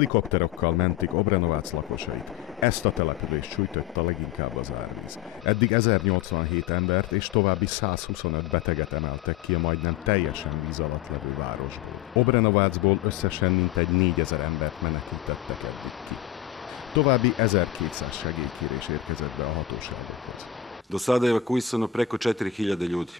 Helikopterokkal mentik Obrenovac lakosait. Ezt a települést sújtotta leginkább az árvíz. Eddig 1087 embert és további 125 beteget emeltek ki a majdnem teljesen víz alatt levő városból. Obrenovacból összesen mintegy 4000 embert menekítettek eddig ki. További 1200 segélykérés érkezett be a hatóságokhoz. Do sada je evakuisano preko 4000 ljudi.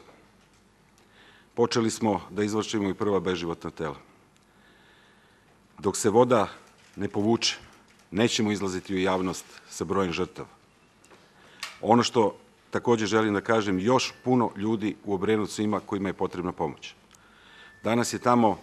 Počeli smo da izvlačimo i prva beživotna tela. Dok se voda ne povuče, nećemo izlaziti u javnost sa brojem žrtava. Ono što takođe želim da kažem, još puno ljudi u Obrenovcu ima kojima je potrebna pomoć. Danas je tamo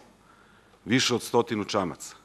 više od stotinu čamaca.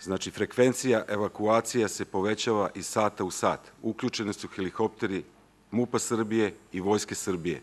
Znači, frekvencija evakuacija se povećava iz sata u sat. Uključene su helikopteri MUPA Srbije i Vojske Srbije.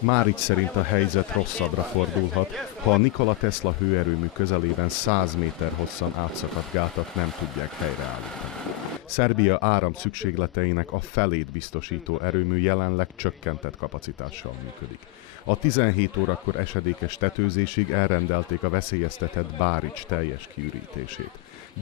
Márics szerint a helyzet rosszabbra fordulhat, ha a Nikola Tesla hőerőmű közelében 100 méter hosszan átszakadt gátat nem tudják helyreállítani. Szerbia áram szükségleteinek a felét biztosító erőmű jelenleg csökkentett kapacitással működik. A 17 órakor esedékes tetőzésig elrendelték a veszélyeztetett Bárics teljes kiürítését.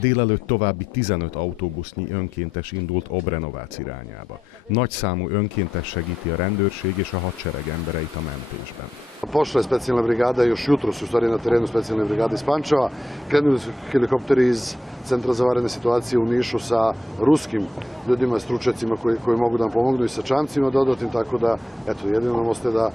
Délelőtt további 15 autóbusznyi önkéntes indult Obrenovác irányába. Nagy számú önkéntes segíti a rendőrség és a hadsereg embereit a mentésben. Pošla je specijalna brigada, još jutro su stvari na terenu specijalne brigade iz Pančeva. Krenuli su helikopteri iz Centra za varene situacije u Nišu sa ruskim ljudima, stručacima koji, koji mogu da nam pomognu i sa čamcima dodatnim, tako da, eto, jedino nam ostaje da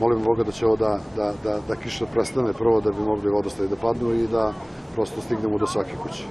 molim Boga da će ovo da, da, da, da kiša prestane prvo da bi mogli vodostaje da padnu i da prosto stignemo do svake kuće.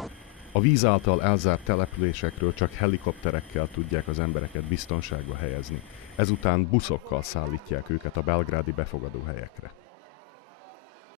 A víz által elzárt településekről csak helikopterekkel tudják az embereket biztonságba helyezni. Ezután buszokkal szállítják őket a belgrádi befogadó helyekre.